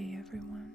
Hey everyone,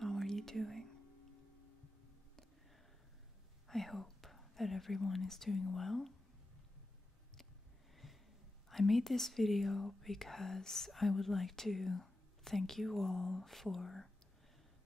how are you doing? I hope that everyone is doing well. I made this video because I would like to thank you all for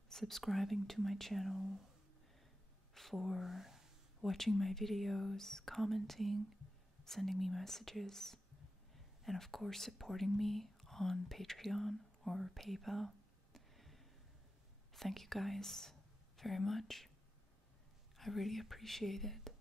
subscribing to my channel, for watching my videos, commenting, sending me messages, and of course supporting me on Patreon or PayPal. Thank you guys very much. I really appreciate it.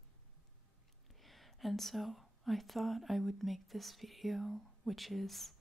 And so I thought I would make this video, which is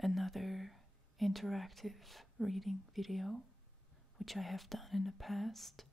another interactive reading video, which I have done in the past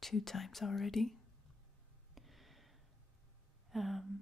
two times already. Um,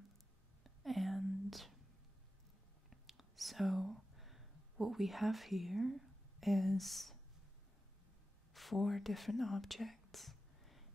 and so, what we have here is four different objects,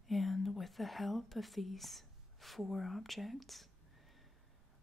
and with the help of these four objects,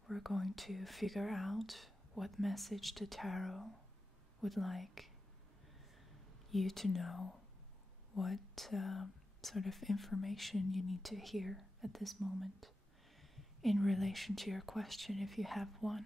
we're going to figure out what message the tarot would like you to know, what uh, sort of information you need to hear at this moment in relation to your question if you have one.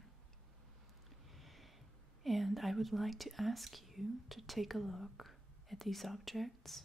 And I would like to ask you to take a look at these objects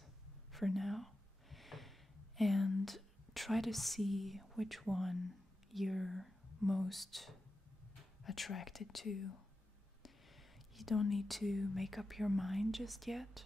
for now and try to see which one you're most attracted to. You don't need to make up your mind just yet,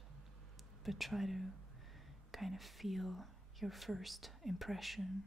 but try to kind of feel your first impression,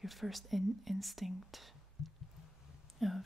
your first in- instinct of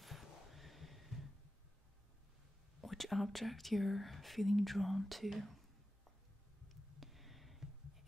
which object you're feeling drawn to.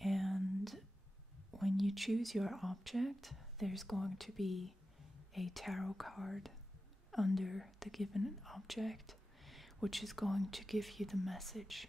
And when you choose your object, there's going to be a tarot card under the given object, which is going to give you the message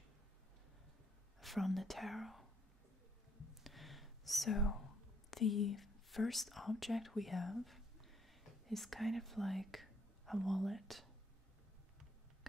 from the tarot. So, the first object we have is kind of like a wallet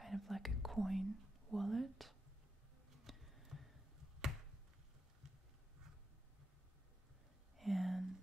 kind of like a coin wallet. And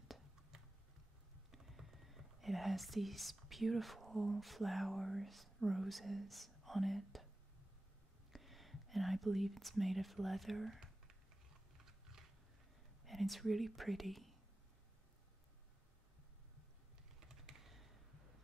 it has these beautiful flowers, roses on it. And I believe it's made of leather. And it's really pretty.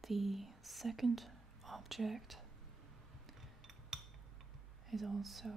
The second object is also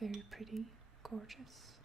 very pretty, gorgeous.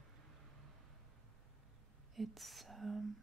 It's um,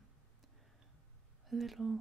a little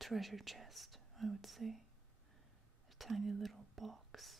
treasure chest, I would say, a tiny little box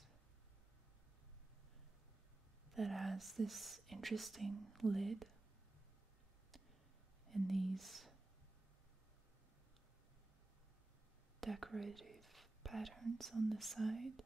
that has this interesting lid and these decorative patterns on the side.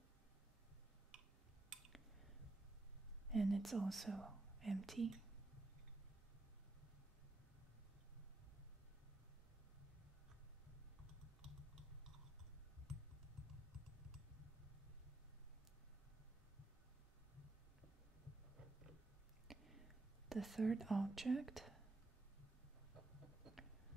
And it's also empty. The third object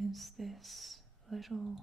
is this little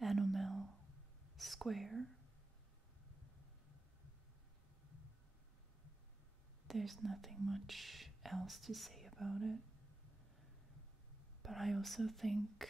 enamel square there's nothing much else to say about it. But I also think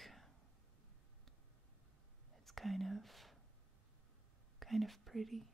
it's kind of kind of pretty.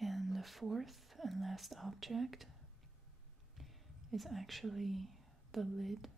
And the fourth and last object is actually the lid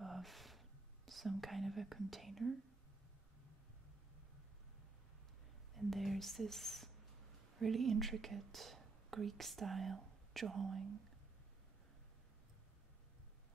of some kind of a container. And there's this really intricate Greek style drawing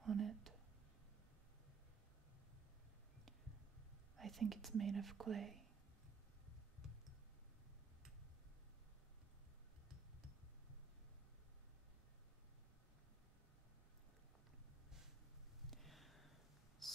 on it. I think it's made of clay.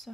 So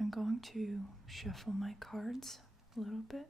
I'm going to shuffle my cards a little bit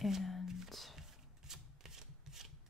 and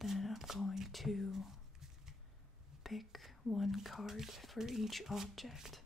then I'm going to pick one card for each object.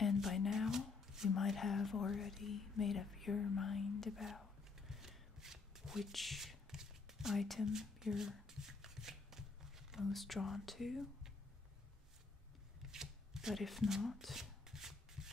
And by now, you might have already made up your mind about which item you're most drawn to. But if not,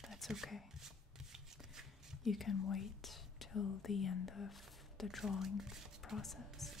that's okay. You can wait till the end of the drawing process.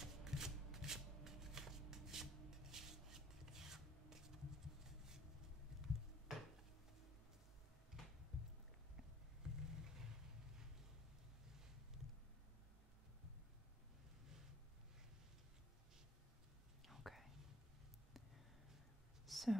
Okay. So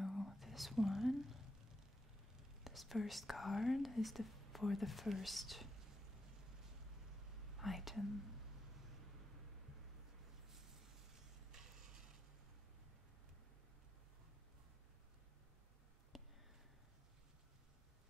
this one, this first card is the for the first item.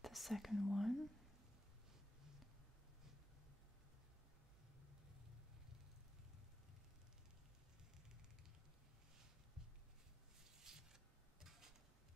The second one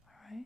All right.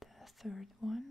The third one.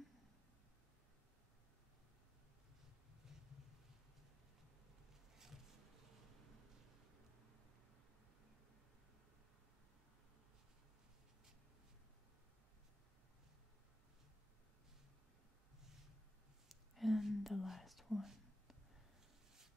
And the last one,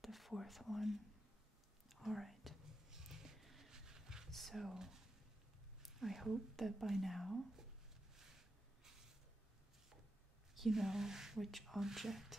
the fourth one. All right. So I hope that by now you know which object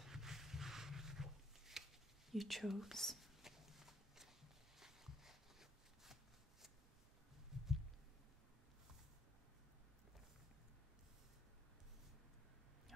you chose.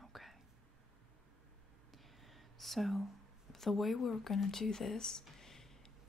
Okay. So, the way we're gonna do this,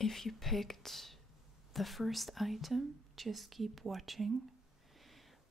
if you picked the first item, just keep watching.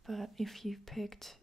But if you picked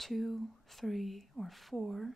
two, three, or four,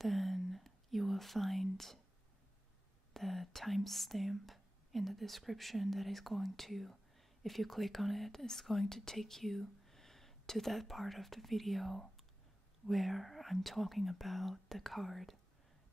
then you will find the timestamp in the description that is going to, if you click on it, it's going to take you to that part of the video where I'm talking about the card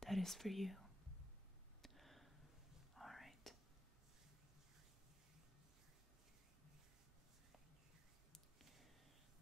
that is for you. All right.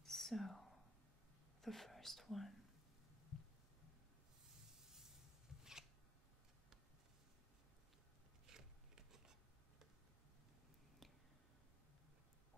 So, first one.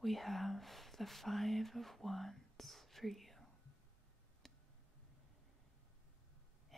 We have the Five of Wands for you.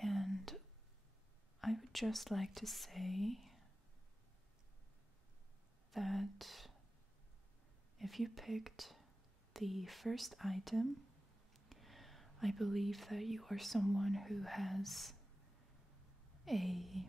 And I would just like to say that if you picked the first item, I believe that you are someone who has a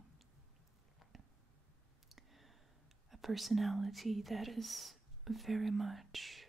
a personality that is very much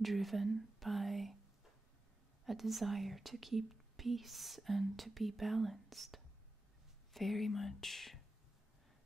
driven by a desire to keep peace and to be balanced. Very much,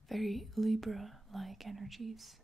very Libra like energies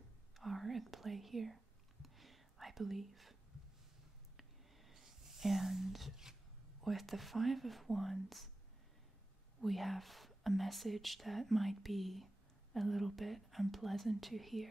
are at play here, I believe. And with the Five of Wands, we have a message that might be a little bit unpleasant to hear.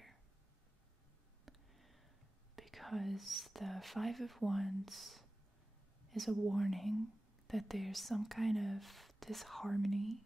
Because the Five of Wands is a warning that there's some kind of disharmony,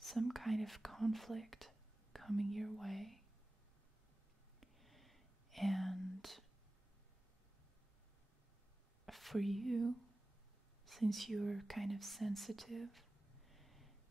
some kind of conflict coming your way. And for you, since you're kind of sensitive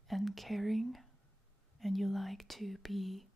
and caring and you like to be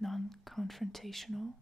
non confrontational,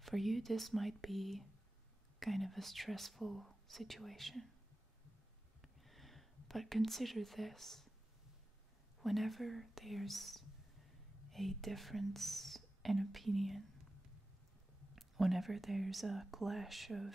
for you, this might be kind of a stressful situation. But consider this whenever there's a difference in opinion whenever there's a clash of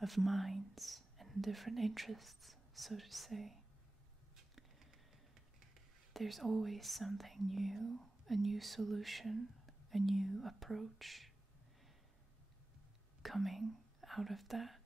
of minds different interests, so to say. There's always something new, a new solution, a new approach coming out of that.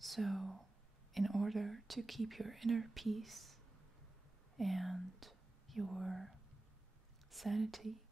So, in order to keep your inner peace and your sanity,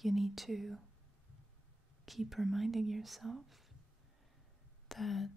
you need to keep reminding yourself that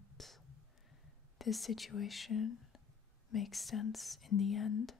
this situation makes sense in the end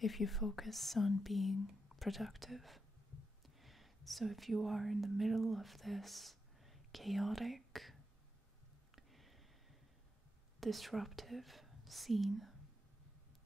if you focus on being productive. So, if you are in the middle of this chaotic, disruptive scene,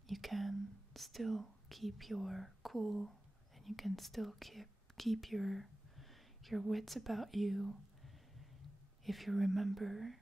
you can still keep your cool and you can still keep keep your your wits about you if you remember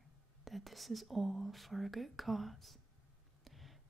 that this is all for a good cause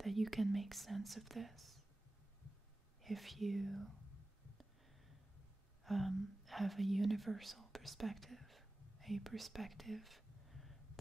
that you can make sense of this. If you um, have a universal perspective a perspective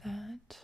that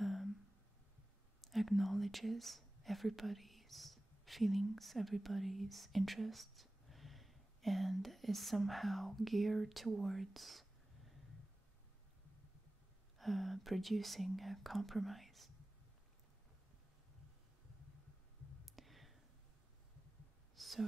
um, acknowledges everybody's feelings, everybody's interests, and is somehow geared towards uh, producing a compromise. So,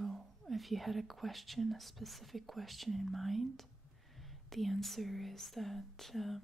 if you had a question, a specific question in mind, the answer is that. Uh,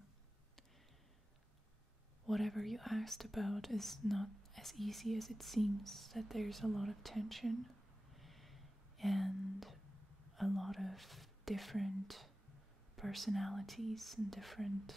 whatever you asked about is not as easy as it seems, that there's a lot of tension and a lot of different personalities and different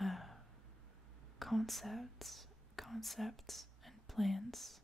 uh, concepts, concepts and plans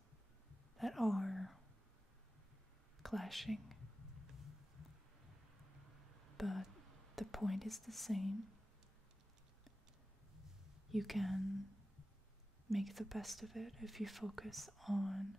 that are clashing. But the point is the same you can make the best of it if you focus on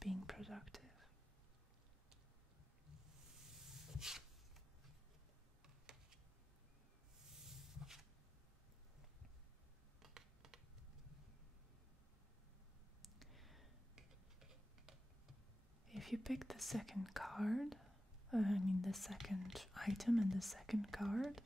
being productive. If you pick the second card, uh, I mean the second item and the second card,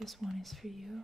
this one is for you.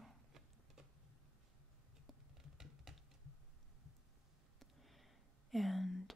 And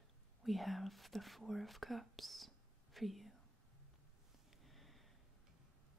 we have the Four of Cups for you.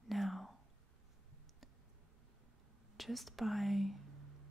Now, just by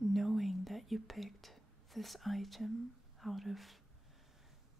knowing that you picked this item out of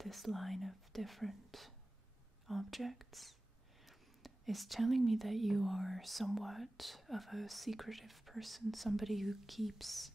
this line of different objects is telling me that you are somewhat of a secretive person, somebody who keeps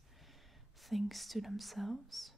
things to themselves.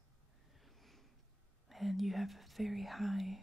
And you have a very high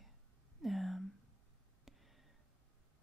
um,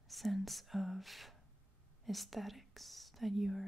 sense of aesthetics that you're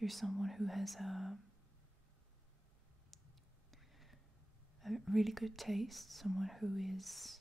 you're someone who has a, a really good taste someone who is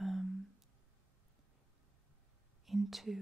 um, into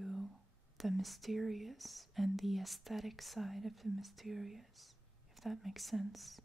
the mysterious and the aesthetic side of the mysterious if that makes sense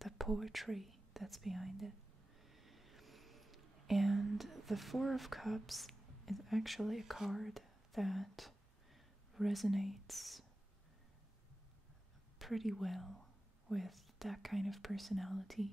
the poetry that's behind it. And the Four of Cups is actually a card that resonates pretty well with that kind of personality.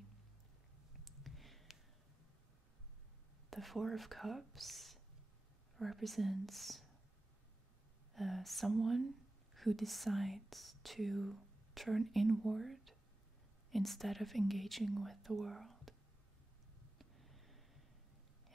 The Four of Cups represents uh, someone who decides to turn inward instead of engaging with the world.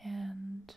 And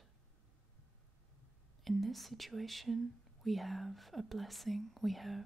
in this situation, we have a blessing, we have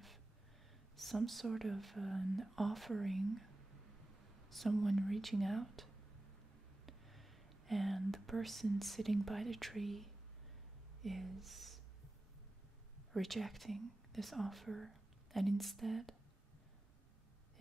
some sort of an offering, someone reaching out, and the person sitting by the tree is rejecting this offer and instead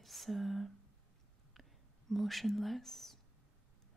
is uh, motionless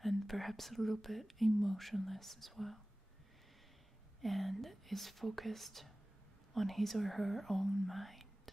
and perhaps a little bit emotionless as well, and is focused on his or her own mind.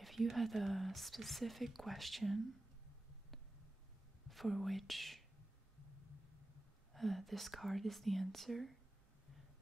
If you had a specific question for which uh, this card is the answer,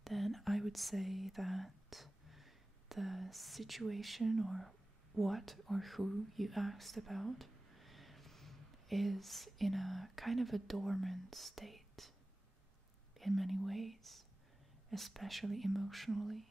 then I would say that the situation or what or who you asked about is in a kind of a dormant state in many ways, especially emotionally.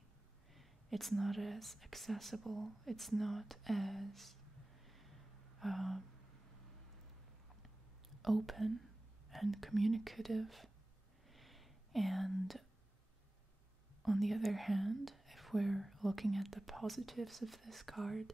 It's not as accessible, it's not as open and communicative. And on the other hand, if we're looking at the positives of this card,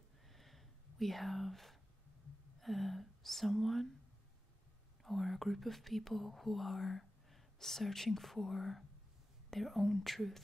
we have uh, someone or a group of people who are searching for their own truth,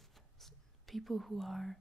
people who are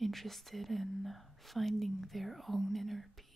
interested in finding their own inner peace.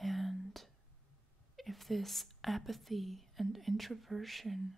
And if this apathy and introversion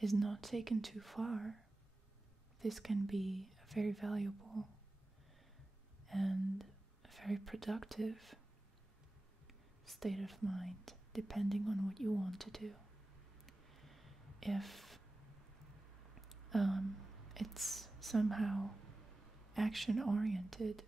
is not taken too far, this can be a very valuable and a very productive state of mind, depending on what you want to do. If um, it's somehow action oriented,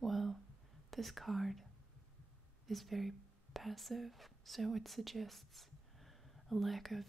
well, this card is very passive, so it suggests a lack of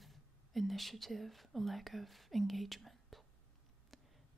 initiative, a lack of engagement,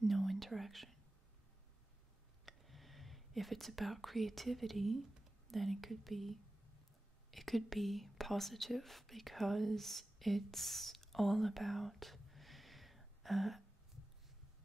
no interaction. If it's about creativity, then it could be it could be positive because it's all about uh,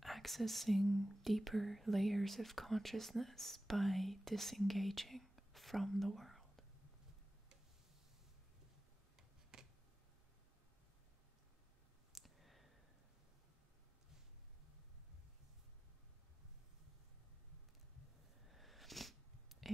accessing deeper layers of consciousness by disengaging from the world.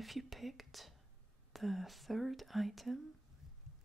If you picked the third item,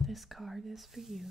this card is for you.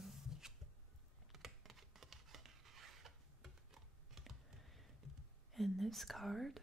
And this card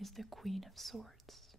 is the Queen of Swords.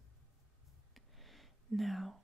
Now,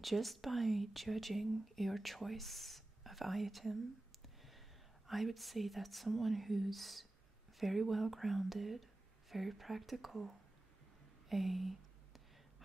just by judging your choice of item, I would say that someone who's very well grounded, very practical, a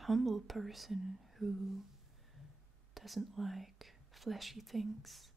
humble person who doesn't like fleshy things,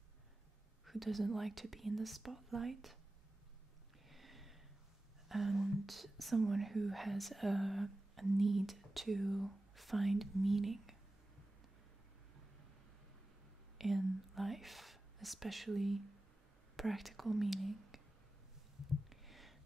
who doesn't like to be in the spotlight, and someone who has a, a need to find meaning in life, especially practical meaning.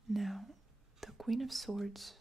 Now, the Queen of Swords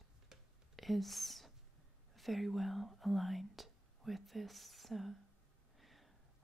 is very well aligned with this uh,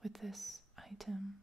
with this item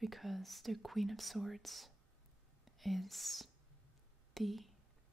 because the Queen of Swords is the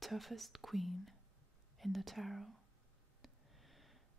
toughest queen in the tarot.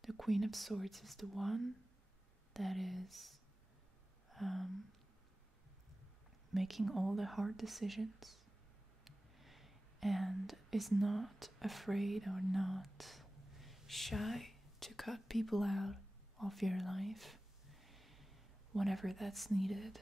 The Queen of Swords is the one that is um, making all the hard decisions and is not afraid or not shy to cut people out of your life whenever that's needed.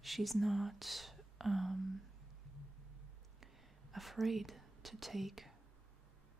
She's not um, afraid to take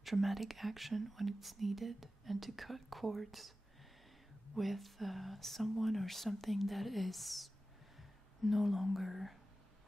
dramatic action when it's needed and to cut cords with uh, someone or something that is no longer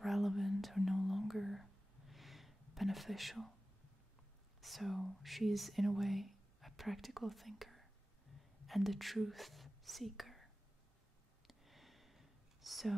relevant or no longer beneficial. So she's, in a way, practical thinker and the truth seeker. So,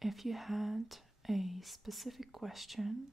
if you had a specific question,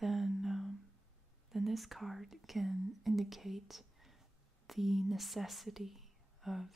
then um, then this card can indicate the necessity of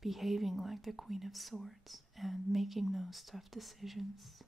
behaving like the Queen of Swords and making those tough decisions.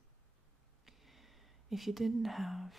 If you didn't have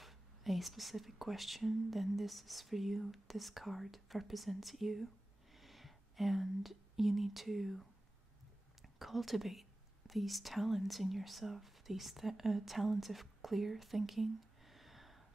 a specific question, then this is for you. This card represents you, and you need to cultivate these talents in yourself, these th- uh, talents of clear thinking,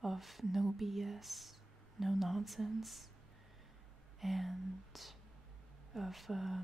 of no BS, no nonsense, and of uh,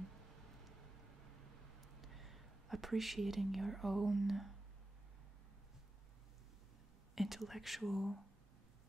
appreciating your own intellectual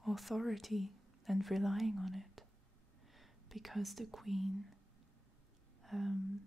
authority and relying on it because the queen um,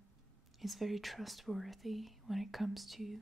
is very trustworthy when it comes to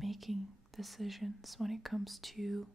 making decisions, when it comes to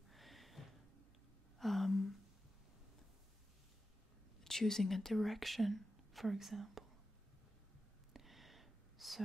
um, choosing a direction, for example. So,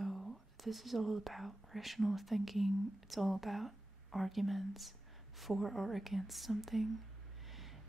this is all about rational thinking, it's all about arguments for or against something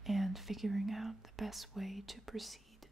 and figuring out the best way to proceed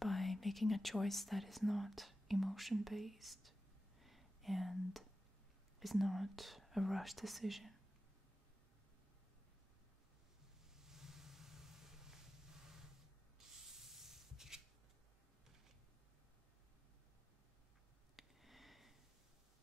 by making a choice that is not emotion based and is not a rush decision.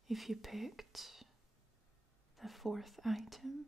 If you picked the fourth item,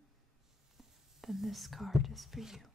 then this card is for you.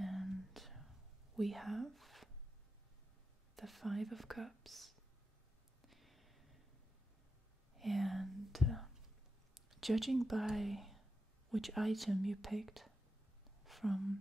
And we have the Five of Cups. And uh, judging by which item you picked from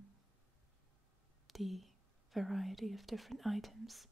the variety of different items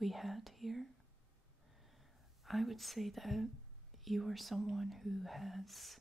we had here, I would say that you are someone who has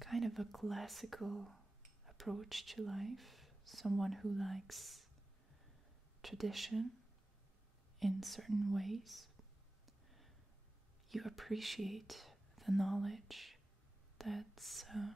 kind of a classical approach to life, someone who likes tradition in certain ways. You appreciate the knowledge that's uh,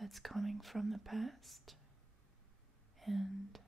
that's coming from the past, and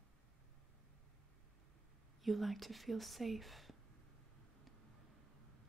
you like to feel safe.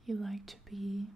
You like to be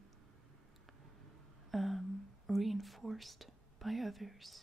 um, reinforced by others.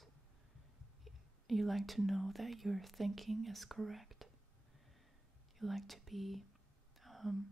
You like to know that your thinking is correct. You like to be um,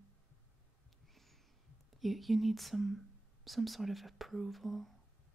you you need some some sort of approval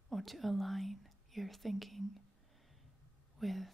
or to align your thinking with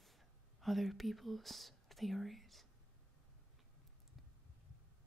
other people's theories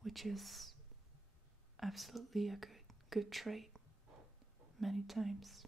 which is absolutely a good good trait many times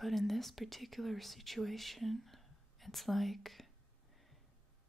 but in this particular situation it's like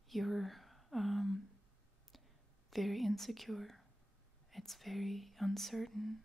you're um, very insecure. It's very uncertain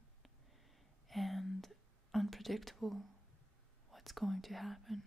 and unpredictable what's going to happen.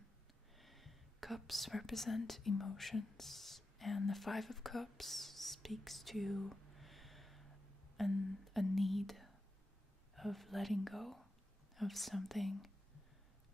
Cups represent emotions and the Five of Cups speaks to an, a need of letting go of something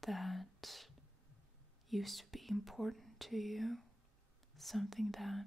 that used to be important to you, something that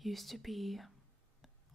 used to be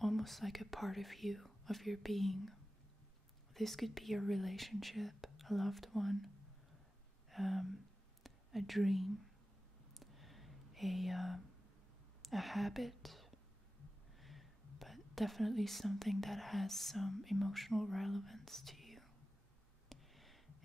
almost like a part of you, of your being. This could be a relationship, a loved one, um, a dream a uh, a habit, but definitely something that has some emotional relevance to you.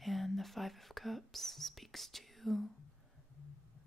And the Five of Cups speaks to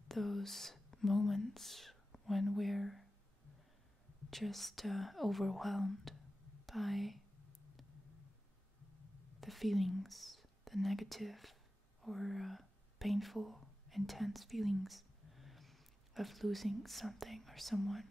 those moments when we're just uh, overwhelmed by the feelings, the negative or uh, painful, intense feelings of losing something or someone.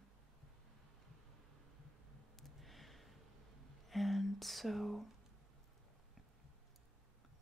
And so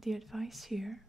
the advice here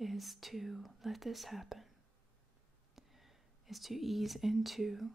is to let this happen, is to ease into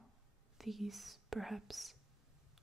these perhaps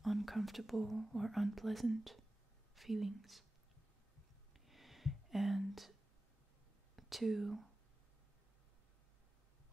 uncomfortable or unpleasant feelings and to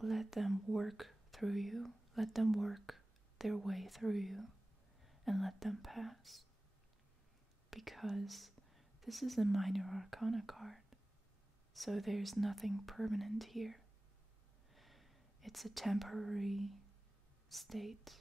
let them work through you, let them work their way through you and let them pass. Because this is a minor arcana card, so there's nothing permanent here. It's a temporary state.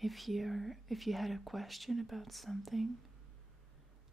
If you're if you had a question about something,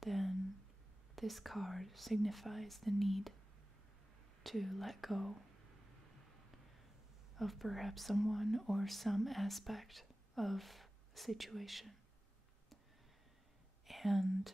then this card signifies the need to let go of perhaps someone or some aspect of a situation and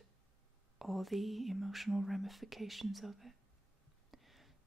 all the emotional ramifications of it.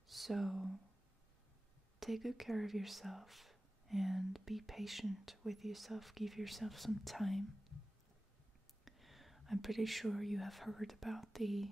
So, take good care of yourself and be patient with yourself. Give yourself some time. I'm pretty sure you have heard about the,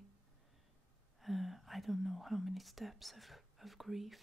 uh, I don't know how many steps of, of grief.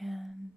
And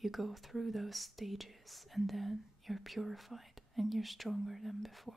you go through those stages and then you're purified and you're stronger than before.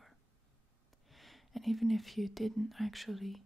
And even if you didn't actually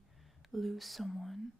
lose someone,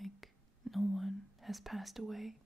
like no one has passed away,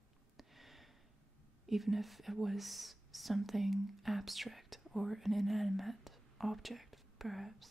even if it was something abstract or an inanimate object, perhaps,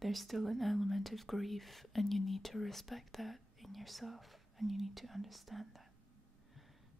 there's still an element of grief, and you need to respect that in yourself and you need to understand that.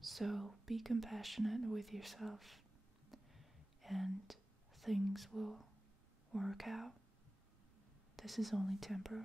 So be compassionate with yourself, and things will work out. This is only temporary.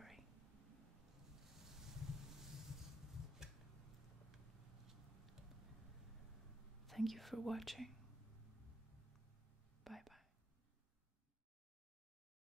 Thank you for watching.